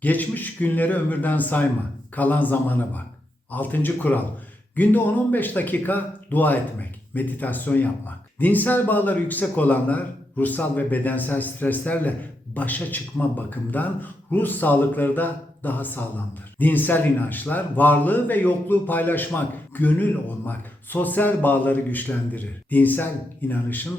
Geçmiş günleri ömürden sayma. Kalan zamana bak. Altıncı kural. Günde 10-15 dakika dua etmek, meditasyon yapmak. Dinsel bağları yüksek olanlar ruhsal ve bedensel streslerle başa çıkma bakımından ruh sağlıkları da daha sağlamdır. Dinsel inançlar varlığı ve yokluğu paylaşmak, gönül olmak, sosyal bağları güçlendirir. Dinsel inanışın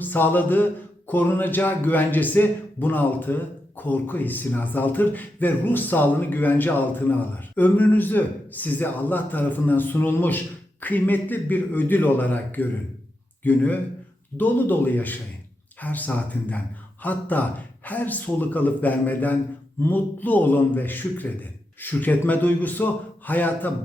sağladığı korunacağı güvencesi bunaltı, korku hissini azaltır ve ruh sağlığını güvence altına alır. Ömrünüzü size Allah tarafından sunulmuş kıymetli bir ödül olarak görün. Günü dolu dolu yaşayın. Her saatinden hatta her soluk alıp vermeden mutlu olun ve şükredin. Şükretme duygusu hayata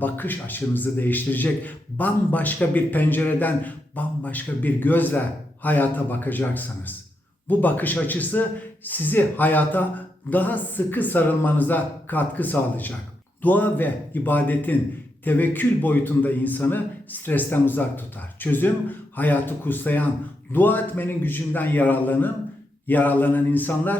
bakış açınızı değiştirecek. Bambaşka bir pencereden, bambaşka bir gözle hayata bakacaksınız. Bu bakış açısı sizi hayata daha sıkı sarılmanıza katkı sağlayacak. Dua ve ibadetin tevekkül boyutunda insanı stresten uzak tutar. Çözüm hayatı kutsayan, dua etmenin gücünden yararlanın, yararlanan insanlar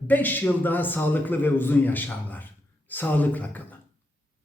5 yıl daha sağlıklı ve uzun yaşarlar. Sağlıkla kalın.